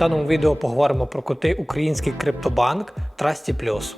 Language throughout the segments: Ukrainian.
даному відео поговоримо про крутий український криптобанк Trusty Plus.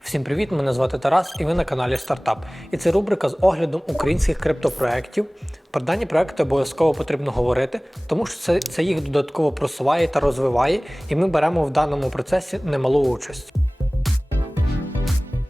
Всім привіт! Мене звати Тарас, і ви на каналі Стартап. І це рубрика з оглядом українських криптопроєктів. Про дані проекти обов'язково потрібно говорити, тому що це, це їх додатково просуває та розвиває, і ми беремо в даному процесі немалу участь.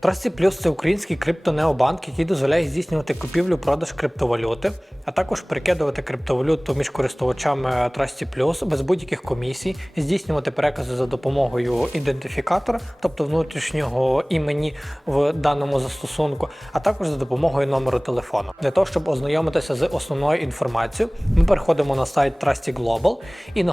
Trusty Plus – це український криптонеобанк, який дозволяє здійснювати купівлю-продаж криптовалюти, а також перекидувати криптовалюту між користувачами Trusty Plus без будь-яких комісій, здійснювати перекази за допомогою ідентифікатора, тобто внутрішнього імені в даному застосунку, а також за допомогою номеру телефону. Для того, щоб ознайомитися з основною інформацією, ми переходимо на сайт Trusty Global, і на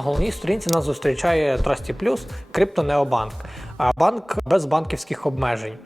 головній сторінці нас зустрічає Trusty Plus криптонеобанк, а банк без банківських обмежень.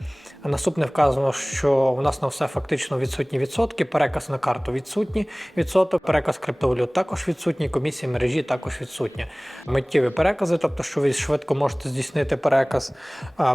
Наступне вказано, що у нас на все фактично відсутні відсотки, переказ на карту відсутні відсоток, переказ криптовалют також відсутній, комісія мережі також відсутня. Миттєві перекази, тобто, що ви швидко можете здійснити переказ,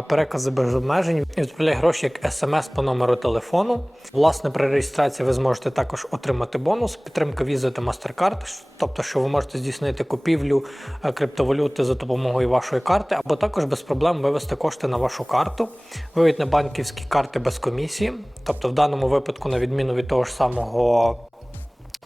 перекази без обмежень, відправляє гроші як смс по номеру телефону. Власне, при реєстрації ви зможете також отримати бонус, підтримка Visa та MasterCard, тобто, що ви можете здійснити купівлю е, криптовалюти за допомогою вашої карти, або також без проблем вивести кошти на вашу карту, вивід на банківські карти без комісії. Тобто, в даному випадку, на відміну від того ж самого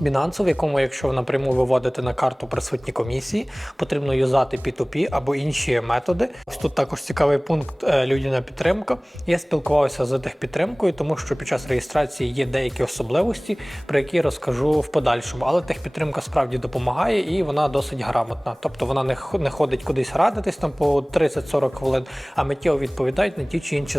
Binance, в якому, якщо ви напряму виводите на карту присутні комісії, потрібно юзати P2P або інші методи. Ось тут також цікавий пункт е, людяна підтримка. Я спілкувався з техпідтримкою, тому що під час реєстрації є деякі особливості, про які розкажу в подальшому. Але техпідтримка справді допомагає і вона досить грамотна. Тобто вона не не ходить кудись радитись там по 30-40 хвилин, а миттєво відповідають на ті чи інші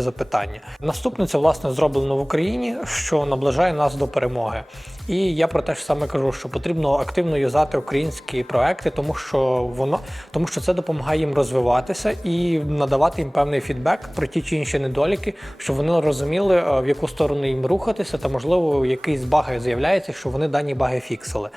запитання. Наступне це власне зроблено в Україні, що наближає нас до перемоги. І я про те ж саме кажу, що потрібно активно юзати українські проекти, тому що воно тому що це допомагає їм розвиватися і надавати їм певний фідбек про ті чи інші недоліки, щоб вони розуміли, е, в яку сторону їм рухатися, та можливо якийсь баги з'являється, що вони дані баги фіксили.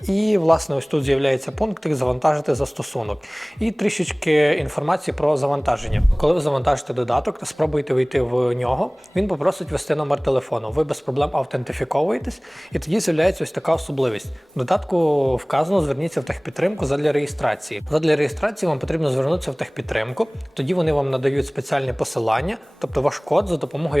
І, власне, ось тут з'являється пункт як завантажити застосунок. І трішечки інформації про завантаження. Коли ви завантажите додаток та спробуєте вийти в нього, він попросить ввести номер телефону. Ви без проблем автентифіковуєтесь, і тоді з'являється ось така особливість. В додатку вказано, зверніться в техпідтримку задля реєстрації. Задля реєстрації вам потрібно звернутися в техпідтримку, тоді вони вам надають спеціальне посилання, тобто ваш код, за допомогою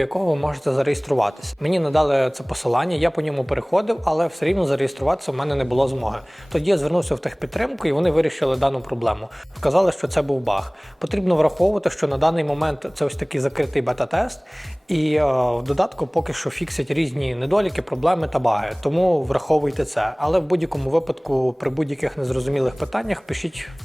якого ви можете зареєструватися. Мені надали це посилання, я по ньому переходив, але все рівно зареєструватися в мене не було змоги. Тоді я звернувся в техпідтримку і вони вирішили дану проблему. Вказали, що це був баг. Потрібно враховувати, що на даний момент це ось такий закритий бета-тест, і е, в додатку поки що фіксять різні недоліки, проблеми та баги. Тому враховуйте це. Але в будь-якому випадку, при будь-яких незрозумілих питаннях, пишіть в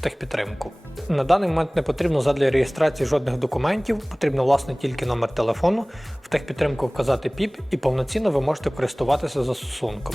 техпідтримку. На даний момент не потрібно задля реєстрації жодних документів, потрібно власне тільки номер телефону, в техпідтримку вказати ПІП, і повноцінно ви можете користуватися застосунком.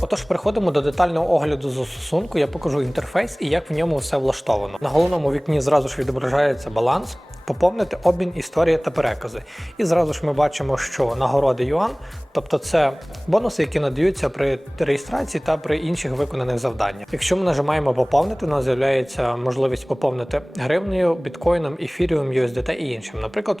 Отож, переходимо до детального огляду застосунку. Я покажу інтерфейс і як в ньому все влаштовано. На головному вікні зразу ж відображається баланс, поповнити обмін, історія та перекази. І зразу ж ми бачимо, що нагороди юан, тобто це бонуси, які надаються при реєстрації та при інших виконаних завданнях. Якщо ми нажимаємо поповнити, у нас з'являється можливість поповнити гривнею, біткоїном, ефіріум, USDT і іншим. Наприклад,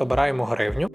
обираємо гривню.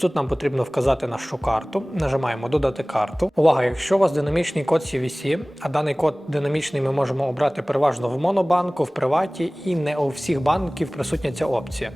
Тут нам потрібно вказати нашу карту. Нажимаємо додати карту. Увага, якщо у вас динамічний код CVC, а даний код динамічний ми можемо обрати переважно в монобанку, в приваті і не у всіх банків присутня ця опція.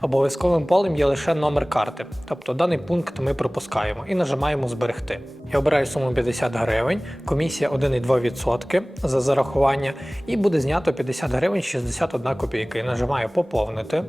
Обов'язковим полем є лише номер карти. Тобто даний пункт ми пропускаємо і нажимаємо зберегти. Я обираю суму 50 гривень, комісія 1,2% за зарахування, і буде знято 50 гривень 61 копійка. І нажимаю поповнити.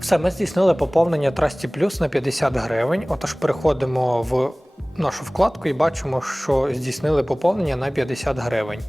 Все, ми здійснили поповнення Trusty Plus на 50 гривень. Отож, переходимо в нашу вкладку і бачимо, що здійснили поповнення на 50 гривень.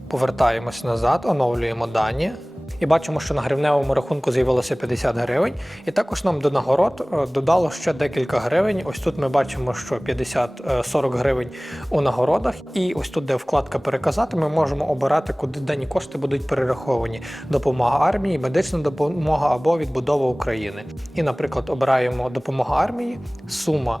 Повертаємось назад, оновлюємо дані. І бачимо, що на гривневому рахунку з'явилося 50 гривень. І також нам до нагород е, додало ще декілька гривень. Ось тут ми бачимо, що 50 е, 40 гривень у нагородах. І ось тут, де вкладка переказати, ми можемо обирати, куди дані кошти будуть перераховані: допомога армії, медична допомога або відбудова України. І, наприклад, обираємо допомога армії, сума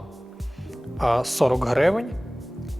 е, 40 гривень.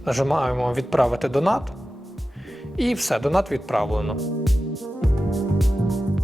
Нажимаємо відправити донат. І все, донат відправлено.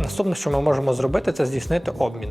Наступне, що ми можемо зробити, це здійснити обмін.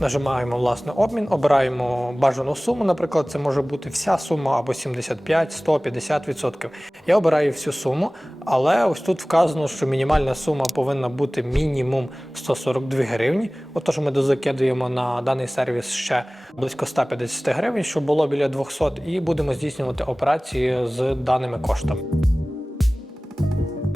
Нажимаємо власне обмін, обираємо бажану суму. Наприклад, це може бути вся сума або 75, 100, 50%. Я обираю всю суму, але ось тут вказано, що мінімальна сума повинна бути мінімум 142 гривні. Отож, ми дозакидуємо на даний сервіс ще близько 150 гривень, щоб було біля 200, і будемо здійснювати операції з даними коштами.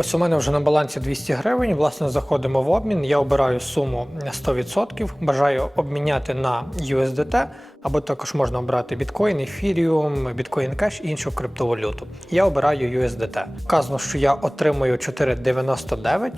Ось у мене вже на балансі 200 гривень. Власне, заходимо в обмін. Я обираю суму 100%, бажаю обміняти на USDT, або також можна обрати біткоін, Ethereum, Bitcoin Cash і іншу криптовалюту. Я обираю USDT. Вказано, що я отримую 4,99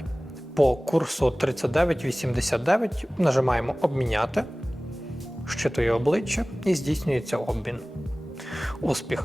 по курсу 39,89. Нажимаємо обміняти, щитує обличчя і здійснюється обмін. Успіх.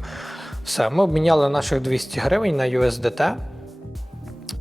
Все, ми обміняли наших 200 гривень на USDT.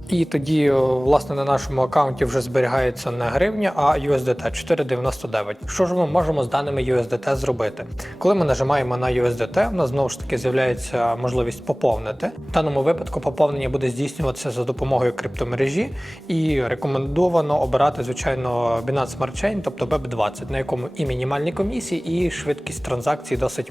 І тоді, власне, на нашому аккаунті вже зберігається не гривня, а USDT 4,99. Що ж ми можемо з даними USDT зробити? Коли ми нажимаємо на USDT, у нас знову ж таки з'являється можливість поповнити. В даному випадку поповнення буде здійснюватися за допомогою криптомережі, і рекомендовано обирати, звичайно, Binance Smart Chain, тобто BEP20, на якому і мінімальні комісії, і швидкість транзакцій досить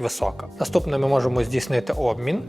висока. Наступне ми можемо здійснити обмін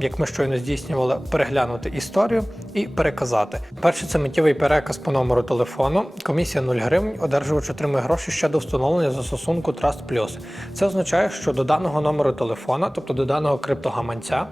як ми щойно здійснювали, переглянути історію і переказати. Перше це миттєвий переказ по номеру телефону. Комісія 0 гривень, одержувач отримує гроші ще до встановлення застосунку Trust Plus. Це означає, що до даного номеру телефона, тобто до даного криптогаманця,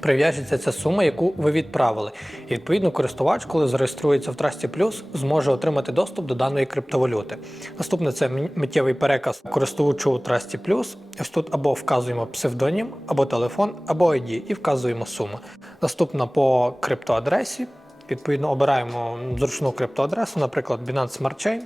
Прив'яжеться ця сума, яку ви відправили. І відповідно користувач, коли зареєструється в Trusty Plus, зможе отримати доступ до даної криптовалюти. Наступне це миттєвий переказ користувачу Trusty Plus. Ось тут або вказуємо псевдонім, або телефон, або ID і вказуємо суму. Наступна по криптоадресі. Відповідно, обираємо зручну криптоадресу, наприклад, Binance Smart Chain.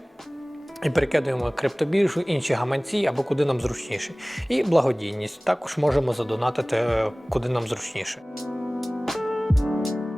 І перекидуємо криптобіржу, інші гаманці або куди нам зручніше. І благодійність також можемо задонатити е, куди нам зручніше.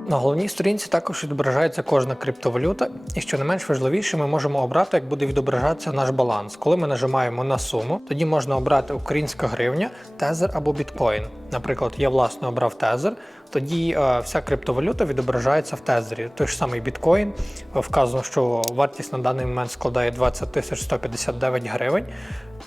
На головній сторінці також відображається кожна криптовалюта, і що не менш важливіше, ми можемо обрати, як буде відображатися наш баланс. Коли ми нажимаємо на суму, тоді можна обрати українська гривня, тезер або біткоін. Наприклад, я власне обрав тезер, тоді е, вся криптовалюта відображається в тезері. Той ж самий біткоін вказано, що вартість на даний момент складає 20 тисяч 159 гривень.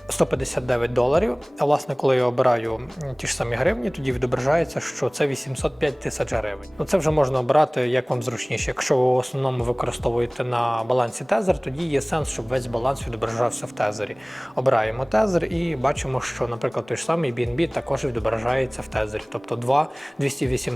159 доларів. А власне, коли я обираю ті ж самі гривні, тоді відображається, що це 805 тисяч гривень. Ну це вже можна обирати як вам зручніше. Якщо ви в основному використовуєте на балансі тезер, тоді є сенс, щоб весь баланс відображався в тезері. Обираємо тезер і бачимо, що, наприклад, той ж самий BNB також відображається в тезері, тобто 2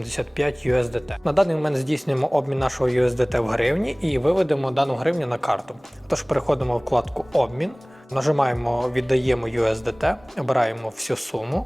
285 USDT. На даний момент здійснюємо обмін нашого USDT в гривні і виведемо дану гривню на карту. Тож переходимо в вкладку Обмін. Нажимаємо Віддаємо USDT, обираємо всю суму.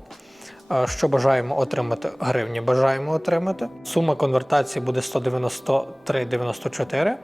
Е, Що бажаємо отримати гривні, бажаємо отримати. Сума конвертації буде 193,94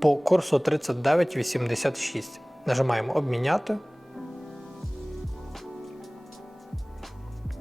по курсу 39,86. Нажимаємо Обміняти.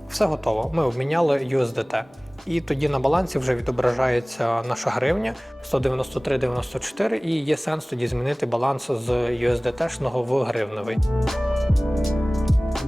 Все готово. Ми обміняли USDT. І тоді на балансі вже відображається наша гривня 193,94 і є сенс тоді змінити баланс з USDT-шного в гривневий.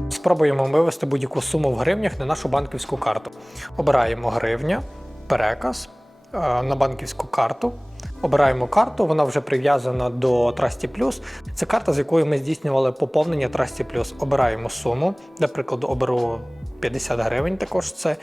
Спробуємо вивести будь-яку суму в гривнях на нашу банківську карту. Обираємо гривня, переказ е, на банківську карту. Обираємо карту, вона вже прив'язана до Trusty Plus. Це карта, з якою ми здійснювали поповнення Trusty Plus. Обираємо суму. Для прикладу, оберу 50 гривень, також це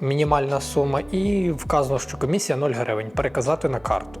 мінімальна сума, і вказано, що комісія 0 гривень. Переказати на карту.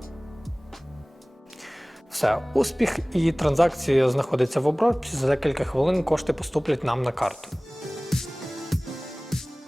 Все, успіх і транзакція знаходиться в обробці. За декілька хвилин кошти поступлять нам на карту.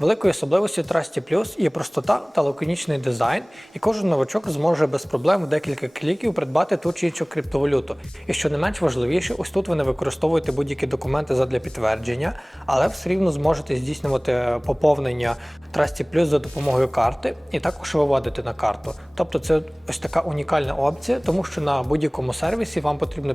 Великою особливістю Trusty Plus є простота та лаконічний дизайн, і кожен новачок зможе без проблем в декілька кліків придбати ту чи іншу криптовалюту. І що не менш важливіше, ось тут ви не використовуєте будь-які документи задля підтвердження, але все рівно зможете здійснювати поповнення Trusty Plus за допомогою карти і також виводити на карту. Тобто це ось така унікальна опція, тому що на будь-якому сервісі вам потрібно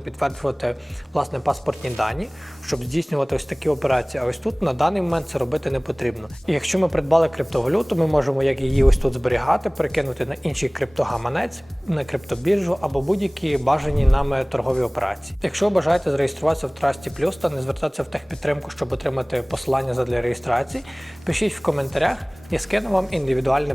підтверджувати власне паспортні дані, щоб здійснювати ось такі операції. А ось тут на даний момент це робити не потрібно. І якщо ми придбали криптовалюту, ми можемо як її ось тут зберігати, перекинути на інший криптогаманець, на криптобіржу або будь-які бажані нами торгові операції. Якщо ви бажаєте зареєструватися в Trusty Plus та не звертатися в техпідтримку, щоб отримати посилання задля реєстрації, пишіть в коментарях, я скину вам індивідуальне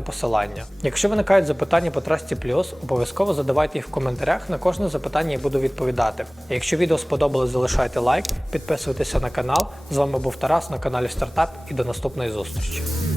посилання. Якщо виникають запитання по Trusty Plus, обов'язково задавайте їх в коментарях. На кожне запитання я буду відповідати. Якщо відео сподобалось, залишайте лайк, підписуйтеся на канал. З вами був Тарас на каналі Стартап і до наступної зустрічі. przyjemność.